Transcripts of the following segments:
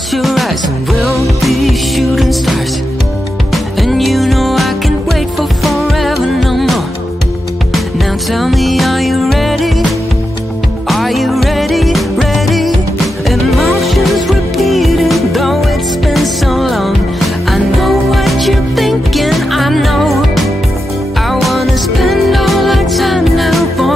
Close your eyes. some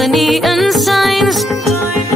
the neon signs.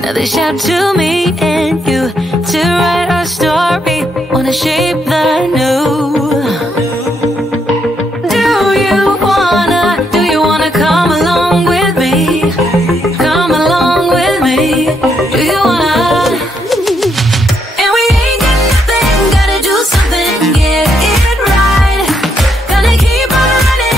Now they shout to me and you to write our story. Wanna shape the new.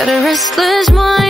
Got a restless mind.